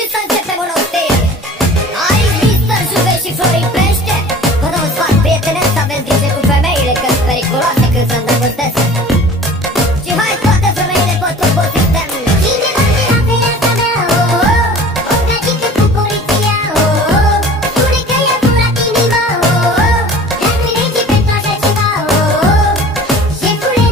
shit sunset, I.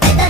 Esta